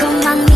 こんばんは。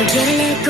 Get it, let go.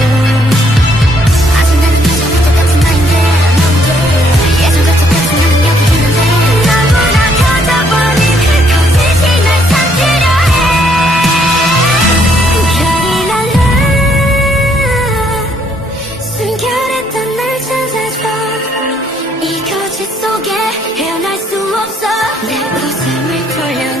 这样。